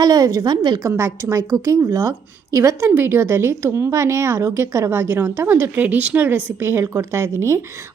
Hello everyone welcome back to my cooking vlog ಇವತ್ತಿನ ವಿಡಿಯೋದಲ್ಲಿ ತುಂಬಾ ಆರೋಗ್ಯಕರವಾಗಿರೋವಂಥ ಒಂದು ಟ್ರೆಡಿಷ್ನಲ್ ರೆಸಿಪಿ ಹೇಳ್ಕೊಡ್ತಾ ಇದ್ದೀನಿ.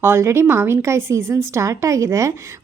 ಆಲ್ರೆಡಿ ಮಾವಿನಕಾಯಿ ಸೀಸನ್ ಸ್ಟಾರ್ಟ್ ಆಗಿದೆ.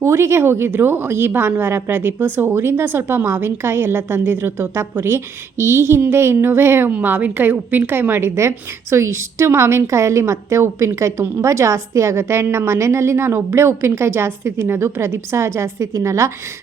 ಊರಿಗೆ ಹೋಗಿದ್ರು, ಈ ಭಾನುವಾರ ಪ್ರದೀಪ್. ಸೊ ಊರಿಂದ ಸ್ವಲ್ಪ ಮಾವಿನಕಾಯಿ ಎಲ್ಲ ತಂದಿದ್ರು ತೋತಾಪುರಿ. ಈ ಹಿಂದೆ ಇನ್ನೂ ಮಾವಿನಕಾಯಿ, ಉಪ್ಪಿನಕಾಯಿ ಮಾಡಿದ್ದೆ. ಸೊ ಇಷ್ಟು ಮಾವಿನಕಾಯಲ್ಲಿ ಮತ್ತೆ ಉಪ್ಪಿನಕಾಯಿ ತುಂಬ ಜಾಸ್ತಿ ಆಗುತ್ತೆ. ಆ್ಯಂಡ್ ನಮ್ಮ ಮನೆಯಲ್ಲಿ ನಾನು ಒಬ್ಬಳೇ ಉಪ್ಪಿನಕಾಯಿ ಜಾಸ್ತಿ ತಿನ್ನೋದು, ಪ್ರದೀಪ್ ಸಹ ಜಾಸ್ತಿ ತಿನ್ನಲ್ಲ.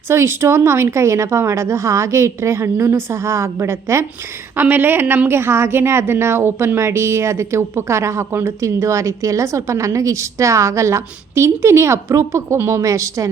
ಸೊ ಇಷ್ಟೊಂದು ಮಾವಿನಕಾಯಿ ಏನಪ್ಪ ಮಾಡೋದು, ಹಾಗೆ ಇಟ್ಟರೆ ಹಣ್ಣು ಸಹ ಆಗಿಬಿಡತ್ತೆ. ಆಮೇಲೆ ನಮಗೆ ಹಾಗೇ ಅದನ್ನು ಓಪನ್ ಮಾಡಿ ಅದಕ್ಕೆ ಉಪ್ಪು, ಖಾರ ಹಾಕ್ಕೊಂಡು ತಿಂದು ಆ ರೀತಿ ಎಲ್ಲ ಸ್ವಲ್ಪ ನನಗೆ ಇಷ್ಟ ಆಗಲ್ಲ. ತಿಂತೀನಿ, ಅಪರೂಪಕ್ಕೆ ಒಮ್ಮೊಮ್ಮೆ ಅಷ್ಟೇ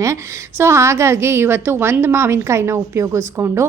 ಸೊ, ಹಾಗಾಗಿ ಇವತ್ತು ಒಂದು ಮಾವಿನಕಾಯಿನ ಉಪಯೋಗಿಸ್ಕೊಂಡು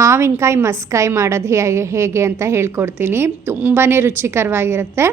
ಮಾವಿನಕಾಯಿ ಮಸ್ಕಾಯಿ ಮಾಡೋದು ಹೇಗೆ ಹೇಗೆ ಅಂತ ಹೇಳ್ಕೊಡ್ತೀನಿ. ತುಂಬಾ ರುಚಿಕರವಾಗಿರುತ್ತೆ.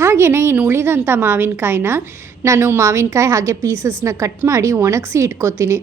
ಹಾಗೆಯೇ ಇನ್ನು ಉಳಿದಂಥ ಮಾವಿನಕಾಯಿನ ನಾನು ಮಾವಿನಕಾಯಿ ಹಾಗೆ ಪೀಸಸ್ನ ಕಟ್ ಮಾಡಿ ಒಣಗಿಸಿ ಇಟ್ಕೋತೀನಿ.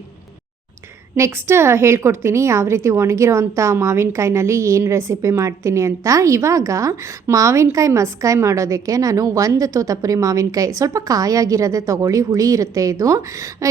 ನೆಕ್ಸ್ಟ್ ಹೇಳ್ಕೊಡ್ತೀನಿ. ಯಾವ ರೀತಿ ಒಣಗಿರೋವಂಥ ಮಾವಿನಕಾಯಿನಲ್ಲಿ ಏನು ರೆಸಿಪಿ ಮಾಡ್ತೀನಿ ಅಂತ. ಇವಾಗ ಮಾವಿನಕಾಯಿ ಮಸ್ಕಾಯಿ ಮಾಡೋದಕ್ಕೆ ನಾನು ಒಂದು ತೋತಪುರಿ ಮಾವಿನಕಾಯಿ, ಸ್ವಲ್ಪ ಕಾಯಾಗಿರೋದೇ ತೊಗೊಳ್ಳಿ, ಹುಳಿ ಇರುತ್ತೆ ಇದು.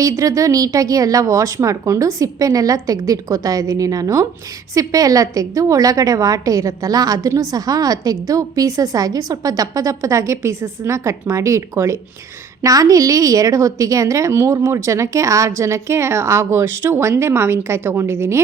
ಇದ್ರದ್ದು ನೀಟಾಗಿ ಎಲ್ಲ ವಾಶ್ ಮಾಡಿಕೊಂಡು ಸಿಪ್ಪೆನೆಲ್ಲ ತೆಗೆದಿಟ್ಕೋತಾ ಇದ್ದೀನಿ ನಾನು. ಸಿಪ್ಪೆ ಎಲ್ಲ ತೆಗೆದು ಒಳಗಡೆ ವಾಟೆ ಇರುತ್ತಲ್ಲ, ಅದನ್ನು ಸಹ ತೆಗೆದು ಪೀಸಸ್ ಆಗಿ ಸ್ವಲ್ಪ ದಪ್ಪ ದಪ್ಪದಾಗಿ ಪೀಸಸ್ನ ಕಟ್ ಮಾಡಿ ಇಟ್ಕೊಳ್ಳಿ. ನಾನಿಲ್ಲಿ ಎರಡು ಹೊತ್ತಿಗೆ ಅಂದರೆ ಮೂರು ಮೂರು ಜನಕ್ಕೆ, ಆರು ಜನಕ್ಕೆ ಆಗುವಷ್ಟು ಒಂದೇ ಮಾವಿನಕಾಯಿ ತೊಗೊಂಡಿದ್ದೀನಿ.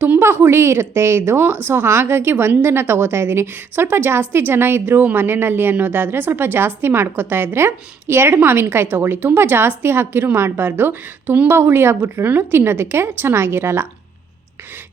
ತುಂಬ ಹುಳಿ ಇರುತ್ತೆ ಇದು. ಸೊ ಹಾಗಾಗಿ ಒಂದನ್ನು ತೊಗೋತಾ ಇದ್ದೀನಿ. ಸ್ವಲ್ಪ ಜಾಸ್ತಿ ಜನ ಇದ್ದರು ಮನೆಯಲ್ಲಿ ಅನ್ನೋದಾದರೆ ಸ್ವಲ್ಪ ಜಾಸ್ತಿ ಮಾಡ್ಕೋತಾ ಇದ್ದರೆ ಎರಡು ಮಾವಿನಕಾಯಿ ತೊಗೊಳ್ಳಿ. ತುಂಬ ಜಾಸ್ತಿ ಹಾಕಿರೂ ಮಾಡಬಾರ್ದು. ತುಂಬ ಹುಳಿ ಆಗಿಬಿಟ್ರೂ ತಿನ್ನೋದಕ್ಕೆ ಚೆನ್ನಾಗಿರಲ್ಲ.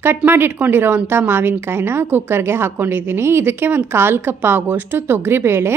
ಕಟ್ ಮಾಡಿ ಇಟ್ಕೊಂಡಿರೋವಂಥ ಮಾವಿನಕಾಯಿನ ಕುಕ್ಕರ್ಗೆ ಹಾಕ್ಕೊಂಡಿದ್ದೀನಿ. ಇದಕ್ಕೆ ಒಂದು ಕಾಲು ಕಪ್ ಆಗುವಷ್ಟು ತೊಗರಿಬೇಳೆ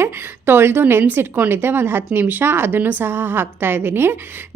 ತೊಳೆದು ನೆನೆಸಿಟ್ಕೊಂಡಿದ್ದೆ, ಒಂದು ಹತ್ತು ನಿಮಿಷ ಅದನ್ನು ಸಹ ಹಾಕ್ತಾ ಇದ್ದೀನಿ.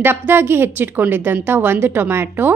ದಪ್ಪದಾಗಿ ಹೆಚ್ಚಿಟ್ಕೊಂಡಿದ್ದಂಥ ಒಂದು ಟೊಮ್ಯಾಟೊ,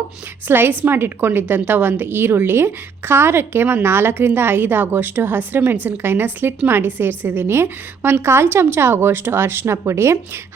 ಸ್ಲೈಸ್ ಮಾಡಿ ಇಟ್ಕೊಂಡಿದ್ದಂಥ ಒಂದು ಈರುಳ್ಳಿ, ಖಾರಕ್ಕೆ ಒಂದು ನಾಲ್ಕರಿಂದ ಐದು ಆಗುವಷ್ಟು ಹಸಿರು ಮೆಣಸಿನ್ಕಾಯಿನ ಸ್ಲಿಟ್ ಮಾಡಿ ಸೇರಿಸಿದ್ದೀನಿ. ಒಂದು ಕಾಲು ಚಮಚ ಆಗುವಷ್ಟು ಅರಿಶಿನ ಪುಡಿ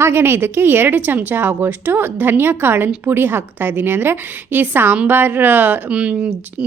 ಹಾಗೆಯೇ ಇದಕ್ಕೆ ಎರಡು ಚಮಚ ಆಗುವಷ್ಟು ಧನಿಯಾ ಕಾಳಿನ ಪುಡಿ ಹಾಕ್ತಾ ಇದ್ದೀನಿ. ಅಂದರೆ ಈ ಸಾಂಬಾರ್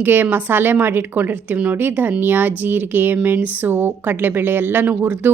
ಗೆ ಮಸಾಲೆ ಮಾಡಿಟ್ಕೊಂಡಿರ್ತೀವಿ ನೋಡಿ ಧನಿಯಾ ಜೀರಿಗೆ ಮೆಣಸು ಕಡಲೆಬೇಳೆ ಎಲ್ಲನೂ ಹುರಿದು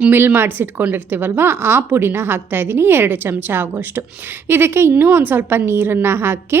ಮಿಲ್ ಮಾಡಿಸಿಟ್ಕೊಂಡಿರ್ತೀವಲ್ವ? ಆ ಪುಡಿನ ಹಾಕ್ತಾಯಿದ್ದೀನಿ ಎರಡು ಚಮಚ ಆಗೋಷ್ಟು. ಇದಕ್ಕೆ ಇನ್ನೂ ಒಂದು ಸ್ವಲ್ಪ ನೀರನ್ನು ಹಾಕಿ,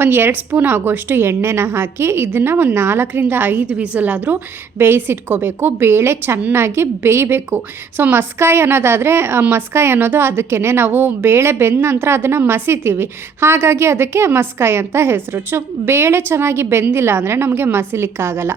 ಒಂದು ಎರಡು ಸ್ಪೂನ್ ಆಗೋಷ್ಟು ಎಣ್ಣೆನ ಹಾಕಿ, ಇದನ್ನು ಒಂದು ನಾಲ್ಕರಿಂದ ಐದು ವಿಸಲಾದರೂ ಬೇಯಿಸಿಟ್ಕೋಬೇಕು. ಬೇಳೆ ಚೆನ್ನಾಗಿ ಬೇಯಬೇಕು. ಸೊ ಮಸ್ಕಾಯಿ ಅನ್ನೋದಾದರೆ ಮಸ್ಕಾಯಿ ಅನ್ನೋದು ಅದಕ್ಕೇ ನಾವು ಬೇಳೆ ಬೆಂದ ನಂತರ ಅದನ್ನು ಮಸಿತೀವಿ. ಹಾಗಾಗಿ ಅದಕ್ಕೆ ಮಸ್ಕಾಯಿ ಅಂತ ಹೆಸರು. ಸೊ ಬೇಳೆ ಚೆನ್ನಾಗಿ ಬೆಂದಿಲ್ಲ ಅಂದರೆ ನಮಗೆ ಮಸಿಲಿಕ್ಕಾಗಲ್ಲ.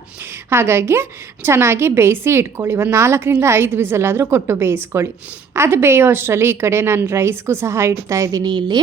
ಹಾಗಾಗಿ ಚೆನ್ನಾಗಿ ಬೇಯಿಸಿ ಇಟ್ಕೊಳ್ಳಿ. ಒಂದು ನಾಲ್ಕರಿಂದ ಐದು ವಿಸಲ್ ಆದರೂ ಕೊಟ್ಟು ಬೇಯಿಸ್ಕೊಳ್ಳಿ. ಅದು ಬೇಯೋ ಅಷ್ಟರಲ್ಲಿ ಈ ಕಡೆ ನಾನು ರೈಸ್ಗೂ ಸಹ ಇಡ್ತಾ ಇದ್ದೀನಿ ಇಲ್ಲಿ.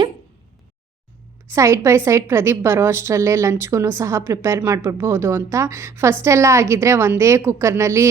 ಸೈಡ್ ಬೈ ಸೈಡ್ ಪ್ರದೀಪ್ ಬರೋ ಅಷ್ಟರಲ್ಲೇ ಲಂಚ್ಗೂ ಸಹ ಪ್ರಿಪೇರ್ ಮಾಡಿಬಿಡ್ಬೋದು ಅಂತ. ಫಸ್ಟೆಲ್ಲ ಆಗಿದ್ದರೆ ಒಂದೇ ಕುಕ್ಕರ್ನಲ್ಲಿ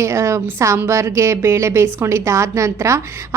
ಸಾಂಬಾರಿಗೆ ಬೇಳೆ ಬೇಯಿಸ್ಕೊಂಡಿದ್ದಾದ ನಂತರ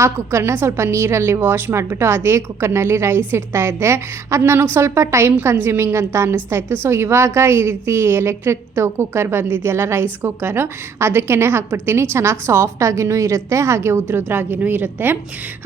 ಆ ಕುಕ್ಕರ್ನ ಸ್ವಲ್ಪ ನೀರಲ್ಲಿ ವಾಶ್ ಮಾಡಿಬಿಟ್ಟು ಅದೇ ಕುಕ್ಕರ್ನಲ್ಲಿ ರೈಸ್ ಇಡ್ತಾಯಿದ್ದೆ. ಅದು ನನಗೆ ಸ್ವಲ್ಪ ಟೈಮ್ ಕನ್ಸ್ಯೂಮಿಂಗ್ ಅಂತ ಅನ್ನಿಸ್ತಾ ಇತ್ತು ಸೊ, ಇವಾಗ ಈ ರೀತಿ ಎಲೆಕ್ಟ್ರಿಕ್ ಕುಕ್ಕರ್ ಬಂದಿದೆಯಲ್ಲ, ರೈಸ್ ಕುಕ್ಕರ್ ಅದಕ್ಕೇ ಹಾಕ್ಬಿಡ್ತೀನಿ. ಚೆನ್ನಾಗಿ ಸಾಫ್ಟಾಗಿಯೂ ಇರುತ್ತೆ, ಹಾಗೆ ಉದ್ರುದ್ರಾಗಿನೂ ಇರುತ್ತೆ.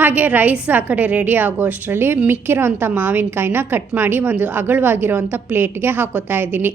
ಹಾಗೆ ರೈಸ್ ಆ ಕಡೆ ರೆಡಿ ಆಗೋ ಅಷ್ಟರಲ್ಲಿ ಮಿಕ್ಕಿರೋಂಥ ಮಾವಿನಕಾಯಿನ ಕಟ್ ಮಾಡಿ ಒಂದು ಅಗಲವಾಗಿರುವಂಥ ಪ್ಲೇಟ್ಗೆ ಹಾಕೋತಾ ಇದ್ದೀನಿ.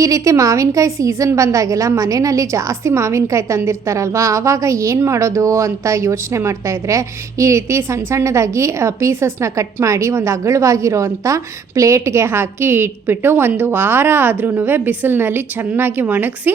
ಈ ರೀತಿ ಮಾವಿನಕಾಯಿ ಸೀಸನ್ ಬಂದಾಗೆಲ್ಲ ಮನೆಯಲ್ಲಿ ಜಾಸ್ತಿ ಮಾವಿನಕಾಯಿ ತಂದಿರ್ತಾರಲ್ವ? ಆವಾಗ ಏನು ಮಾಡೋದು ಅಂತ ಯೋಚನೆ ಮಾಡ್ತಾಯಿದ್ರೆ ಈ ರೀತಿ ಸಣ್ಣ ಸಣ್ಣದಾಗಿ ಪೀಸಸ್ನ ಕಟ್ ಮಾಡಿ ಒಂದು ಅಗಲವಾಗಿರೋವಂಥ ಪ್ಲೇಟ್ಗೆ ಹಾಕಿ ಇಟ್ಬಿಟ್ಟು ಒಂದು ವಾರ ಆದ್ರೂ ಬಿಸಿಲಿನಲ್ಲಿ ಚೆನ್ನಾಗಿ ಒಣಗಿಸಿ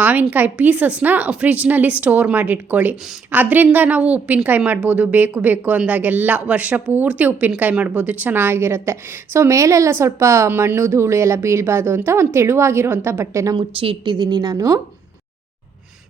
ಮಾವಿನಕಾಯಿ ಪೀಸಸ್ನ ಫ್ರಿಜ್ನಲ್ಲಿ ಸ್ಟೋರ್ ಮಾಡಿಟ್ಕೊಳ್ಳಿ. ಅದರಿಂದ ನಾವು ಉಪ್ಪಿನಕಾಯಿ ಮಾಡ್ಬೋದು, ಬೇಕು ಬೇಕು ಅಂದಾಗೆಲ್ಲ ವರ್ಷ ಪೂರ್ತಿ ಉಪ್ಪಿನಕಾಯಿ ಮಾಡ್ಬೋದು, ಚೆನ್ನಾಗಿರುತ್ತೆ. ಸೊ ಮೇಲೆಲ್ಲ ಸ್ವಲ್ಪ ಮಣ್ಣು, ಧೂಳು ಎಲ್ಲ ಬೀಳಬಾರ್ದು ಅಂತ ಒಂದು ತೆಳು ತೆಳುವಾಗಿರುವಂಥ ಬಟ್ಟೆನ ಮುಚ್ಚಿ ಇಟ್ಟಿದ್ದೀನಿ ನಾನು.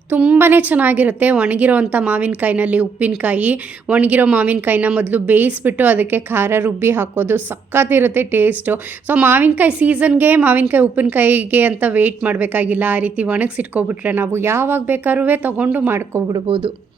ತುಂಬಾ ಚೆನ್ನಾಗಿರುತ್ತೆ ಒಣಗಿರೋವಂಥ ಮಾವಿನಕಾಯಿನಲ್ಲಿ ಉಪ್ಪಿನಕಾಯಿ. ಒಣಗಿರೋ ಮಾವಿನಕಾಯಿನ ಮೊದಲು ಬೇಯಿಸ್ಬಿಟ್ಟು ಅದಕ್ಕೆ ಖಾರ ರುಬ್ಬಿ ಹಾಕೋದು ಸಖತ್ತಿರುತ್ತೆ ಟೇಸ್ಟು. ಸೊ, ಮಾವಿನಕಾಯಿ ಸೀಸನ್ಗೆ ಮಾವಿನಕಾಯಿ, ಉಪ್ಪಿನಕಾಯಿಗೆ ಅಂತ ವೆಯ್ಟ್ ಮಾಡಬೇಕಾಗಿಲ್ಲ. ಆ ರೀತಿ ಒಣಗಿಸಿಟ್ಕೊಬಿಟ್ರೆ ನಾವು ಯಾವಾಗ ಬೇಕಾದ್ರೂ ತೊಗೊಂಡು ಮಾಡ್ಕೊಬಿಡ್ಬೋದು.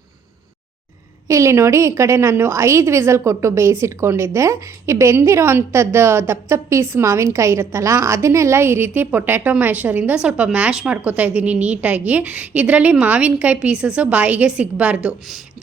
ಇಲ್ಲಿ ನೋಡಿ ಈ ಕಡೆ ನಾನು ಐದು ವಿಸಲ್ ಕೊಟ್ಟು ಬೇಯಿಸಿಟ್ಕೊಂಡಿದ್ದೆ. ಈ ಬೆಂದಿರೋ ಅಂಥದ್ದು ದಪ್ಪ ದಪ್ಪ ಪೀಸ್ ಮಾವಿನಕಾಯಿ ಇರುತ್ತಲ್ಲ, ಅದನ್ನೆಲ್ಲ ಈ ರೀತಿ ಪೊಟ್ಯಾಟೊ ಮ್ಯಾಶರಿಂದ ಸ್ವಲ್ಪ ಮ್ಯಾಶ್ ಮಾಡ್ಕೋತಾ ಇದ್ದೀನಿ ನೀಟಾಗಿ. ಇದರಲ್ಲಿ ಮಾವಿನಕಾಯಿ ಪೀಸಸ್ಸು ಬಾಯಿಗೆ ಸಿಗಬಾರ್ದು.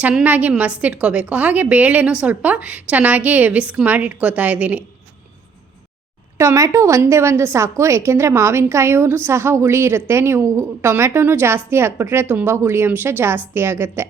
ಚೆನ್ನಾಗಿ ಮಸ್ತ್ ಇಟ್ಕೋಬೇಕು. ಹಾಗೆ ಬೇಳೆನೂ ಸ್ವಲ್ಪ ಚೆನ್ನಾಗಿ ವಿಸ್ಕ್ ಮಾಡಿ ಇಟ್ಕೋತಾ ಇದ್ದೀನಿ. ಟೊಮ್ಯಾಟೊ ಒಂದೇ ಒಂದು ಸಾಕು, ಏಕೆಂದರೆ ಮಾವಿನಕಾಯಿಯೂ ಸಹ ಹುಳಿ ಇರುತ್ತೆ. ನೀವು ಟೊಮ್ಯಾಟೊನೂ ಜಾಸ್ತಿ ಹಾಕ್ಬಿಟ್ರೆ ತುಂಬ ಹುಳಿ ಅಂಶ ಜಾಸ್ತಿ ಆಗುತ್ತೆ.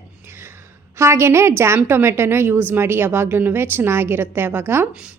ಹಾಗೆಯೇ ಜಾಮ್ ಟೊಮೆಟೊನ ಯೂಸ್ ಮಾಡಿ ಯಾವಾಗ್ಲೂ ಚೆನ್ನಾಗಿರುತ್ತೆ ಅವಾಗ.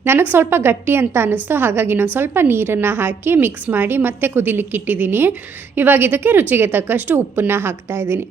ನನಗೆ ಸ್ವಲ್ಪ ಗಟ್ಟಿ ಅಂತ ಅನ್ನಿಸ್ತು ಹಾಗಾಗಿ ನಾನು ಸ್ವಲ್ಪ ನೀರನ್ನು ಹಾಕಿ ಮಿಕ್ಸ್ ಮಾಡಿ ಮತ್ತೆ ಕುದಿಲಿಕ್ಕೆ ಇಟ್ಟಿದ್ದೀನಿ. ಇವಾಗ ಇದಕ್ಕೆ ರುಚಿಗೆ ತಕ್ಕಷ್ಟು ಉಪ್ಪನ್ನು ಹಾಕ್ತಾ ಇದ್ದೀನಿ.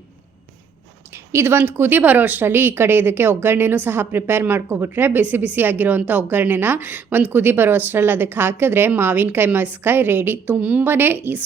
ಇದು ಒಂದು ಕುದಿ ಬರೋ ಅಷ್ಟರಲ್ಲಿ ಈ ಕಡೆ ಇದಕ್ಕೆ ಒಗ್ಗರಣೆನೂ ಸಹ ಪ್ರಿಪೇರ್ ಮಾಡ್ಕೊಬಿಟ್ರೆ ಬಿಸಿ ಬಿಸಿ ಆಗಿರೋವಂಥ ಒಗ್ಗರಣೆನ ಒಂದು ಕುದಿ ಬರೋ ಅಷ್ಟರಲ್ಲಿ ಅದಕ್ಕೆ ಹಾಕಿದ್ರೆ ಮಾವಿನಕಾಯಿ ಮಸ್ಕಾಯಿ ರೆಡಿ ತುಂಬಾ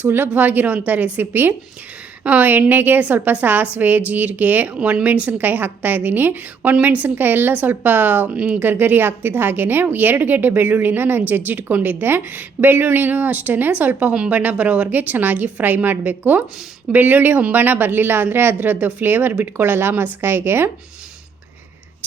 ಸುಲಭವಾಗಿರೋವಂಥ ರೆಸಿಪಿ ಎಣ್ಣೆಗೆ ಸ್ವಲ್ಪ ಸಾಸಿವೆ, ಜೀರಿಗೆ, ಒಣಮೆಣ್ಸಿನ್ಕಾಯಿ ಹಾಕ್ತಾ ಇದ್ದೀನಿ. ಒಣಮೆಣ್ಸಿನ್ಕಾಯಿ ಎಲ್ಲ ಸ್ವಲ್ಪ ಗರ್ಗರಿ ಆಗ್ತಿದ್ದ ಹಾಗೆಯೇ ಎರಡು ಗೆಡ್ಡೆ ಬೆಳ್ಳುಳ್ಳಿನ ನಾನು ಜಜ್ಜಿಟ್ಕೊಂಡಿದ್ದೆ. ಬೆಳ್ಳುಳ್ಳಿನೂ ಅಷ್ಟೇ ಸ್ವಲ್ಪ ಹೊಂಬಣ್ಣ ಬರೋವರೆಗೆ ಚೆನ್ನಾಗಿ ಫ್ರೈ ಮಾಡಬೇಕು. ಬೆಳ್ಳುಳ್ಳಿ ಹೊಂಬಣ್ಣ ಬರಲಿಲ್ಲ ಅಂದರೆ ಅದರದ್ದು ಫ್ಲೇವರ್ ಬಿಟ್ಕೊಳ್ಳಲ್ಲ ಮಸ್ಕಾಯಿಗೆ.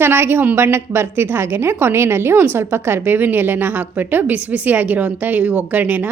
ಚೆನ್ನಾಗಿ ಹೊಂಬಣ್ಣಕ್ಕೆ ಬರ್ತಿದ್ದ ಹಾಗೆಯೇ ಕೊನೆಯಲ್ಲಿ ಒಂದು ಸ್ವಲ್ಪ ಕರಿಬೇವಿನ ಎಲೆನ ಹಾಕ್ಬಿಟ್ಟು ಬಿಸಿ ಬಿಸಿ ಬಿಸಿಯಾಗಿರೋವಂಥ ಈ ಒಗ್ಗರಣೆನ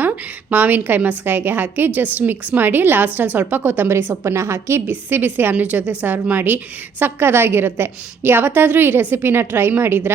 ಮಾವಿನಕಾಯಿ ಮಸ್ಕಾಯಿಗೆ ಹಾಕಿ ಜಸ್ಟ್ ಮಿಕ್ಸ್ ಮಾಡಿ ಲಾಸ್ಟಲ್ಲಿ ಸ್ವಲ್ಪ ಕೊತ್ತಂಬರಿ ಸೊಪ್ಪನ್ನು ಹಾಕಿ ಬಿಸಿ ಬಿಸಿ ಅನ್ನದ ಜೊತೆ ಸರ್ವ್ ಮಾಡಿ ಸಕ್ಕದಾಗಿರುತ್ತೆ. ಯಾವತ್ತಾದರೂ ಈ ರೆಸಿಪಿನ ಟ್ರೈ ಮಾಡಿದ್ರ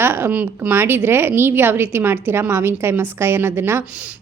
ಮಾಡಿದರೆ ನೀವು ಯಾವ ರೀತಿ ಮಾಡ್ತೀರಾ ಮಾವಿನಕಾಯಿ ಮಸ್ಕಾಯಿ ಅನ್ನೋದನ್ನು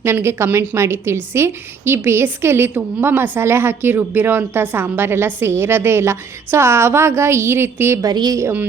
ನನಗೆ ಕಮೆಂಟ್ ಮಾಡಿ ತಿಳಿಸಿ. ಈ ಬೇಸಿಗೆಯಲ್ಲಿ ತುಂಬ ಮಸಾಲೆ ಹಾಕಿ ರುಬ್ಬಿರೋ ಅಂಥ ಸಾಂಬಾರೆಲ್ಲ ಸೇರೋದೇ ಇಲ್ಲ. ಸೊ ಆವಾಗ ಈ ರೀತಿ ಬರೀ ಮ್,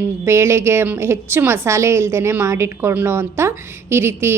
ಬೇಳೆಗೆ ಹೆಚ್ಚು ಮಸಾಲೆ ಇಲ್ಲದೇ ಮಾಡಿಟ್ಕೊಂಡು ಅಂತ ಈ ರೀತಿ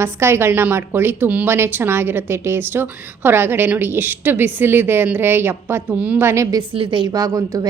ಮಸ್ಕಾಯಿಗಳನ್ನ ಮಾಡ್ಕೊಳ್ಳಿ. ತುಂಬಾ ಚೆನ್ನಾಗಿರುತ್ತೆ ಟೇಸ್ಟು. ಹೊರಗಡೆ ನೋಡಿ ಎಷ್ಟು ಬಿಸಿಲಿದೆ ಅಂದರೆ ಯಪ್ಪ ತುಂಬಾ ಬಿಸಿಲಿದೆ ಇವಾಗಂತೂ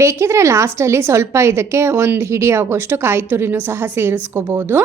ಬೇಕಿದ್ರೆ ಲಾಸ್ಟಲ್ಲಿ ಸ್ವಲ್ಪ ಇದಕ್ಕೆ ಒಂದು ಹಿಡಿ ಆಗೋಷ್ಟು ಕಾಯಿ ತುರಿನೂ ಸಹ ಸೇರಿಸ್ಕೋಬೋದು.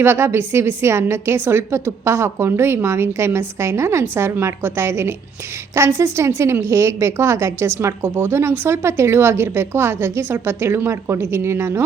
ಇವಾಗ ಬಿಸಿ ಬಿಸಿ ಅನ್ನಕ್ಕೆ ಸ್ವಲ್ಪ ತುಪ್ಪ ಹಾಕ್ಕೊಂಡು ಈ ಮಾವಿನಕಾಯಿ ಮಸ್ಕಾಯಿನ ನಾನು ಸರ್ವ್ ಮಾಡ್ಕೋತಾ ಇದ್ದೀನಿ. ಕನ್ಸಿಸ್ಟೆನ್ಸಿ ನಿಮ್ಗೆ ಹೇಗೆ ಬೇಕೋ ಹಾಗೆ ಅಡ್ಜಸ್ಟ್ ಮಾಡ್ಕೋಬೋದು. ನಂಗೆ ಸ್ವಲ್ಪ ತೆಳುವಾಗಿರಬೇಕು, ಹಾಗಾಗಿ ಸ್ವಲ್ಪ ತೆಳು ಮಾಡ್ಕೊಂಡಿದ್ದೀನಿ ನಾನು.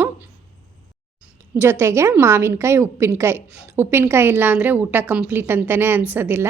ಜೊತೆಗೆ ಮಾವಿನಕಾಯಿ, ಉಪ್ಪಿನಕಾಯಿ. ಉಪ್ಪಿನಕಾಯಿ ಇಲ್ಲ ಅಂದರೆ ಊಟ ಕಂಪ್ಲೀಟ್ ಅಂತಲೇ ಅನಿಸೋದಿಲ್ಲ.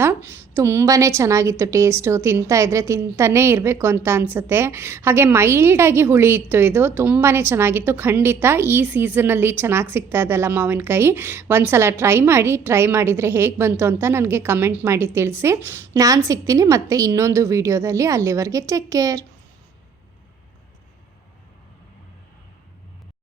ತುಂಬಾ ಚೆನ್ನಾಗಿತ್ತು ಟೇಸ್ಟು ತಿಂತಾ ಇದ್ದರೆ ತಿಂತಾನೇ ಇರಬೇಕು ಅಂತ ಅನಿಸುತ್ತೆ. ಹಾಗೆ ಮೈಲ್ಡಾಗಿ ಹುಳಿ ಇತ್ತು ಇದು. ತುಂಬಾ ಚೆನ್ನಾಗಿತ್ತು. ಖಂಡಿತ ಈ ಸೀಸನಲ್ಲಿ ಚೆನ್ನಾಗಿ ಸಿಗ್ತಾ ಇದಲ್ಲ ಮಾವಿನಕಾಯಿ. ಒಂದು ಸಲ ಟ್ರೈ ಮಾಡಿ ಟ್ರೈ ಮಾಡಿದರೆ ಹೇಗೆ ಬಂತು ಅಂತ ನನಗೆ ಕಮೆಂಟ್ ಮಾಡಿ ತಿಳಿಸಿ. ನಾನು ಸಿಗ್ತೀನಿ ಮತ್ತು ಇನ್ನೊಂದು ವೀಡಿಯೋದಲ್ಲಿ ಅಲ್ಲಿವರೆಗೆ ಟೇಕ್ ಕೇರ್